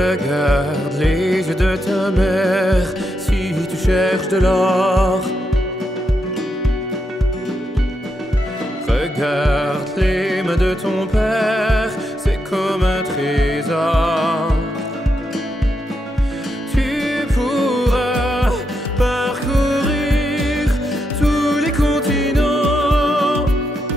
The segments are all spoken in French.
Regarde les yeux de ta mère si tu cherches de l'or. Regarde les mains de ton père,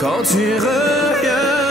Quand tu reviendras,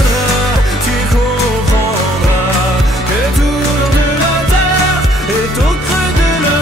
tu comprendras que tout l'or de la terre est au creux de la.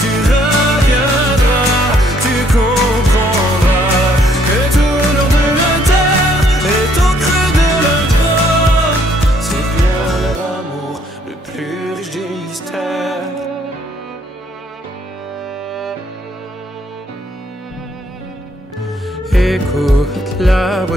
Tu reviendras, tu comprendras que tout l'or de la terre est au creux de la. C'est bien leur amour le plus riche des mystères. Écoute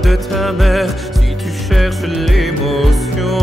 de ta mère si tu cherches l'émotion.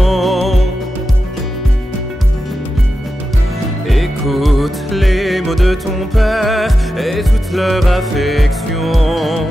Écoute les mots de ton père et toute leur affection.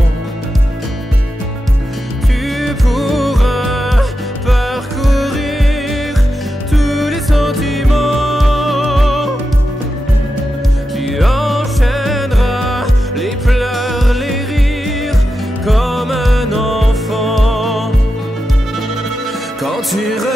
Tu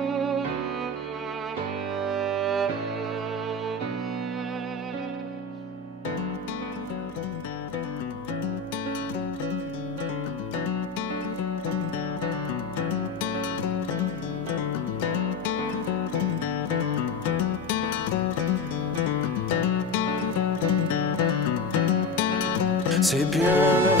C'est bien l'amour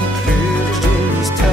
le plus riche du mystère.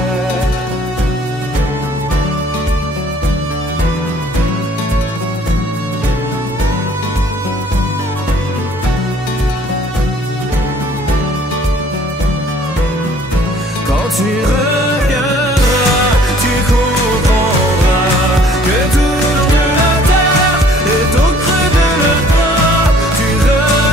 Quand tu reviens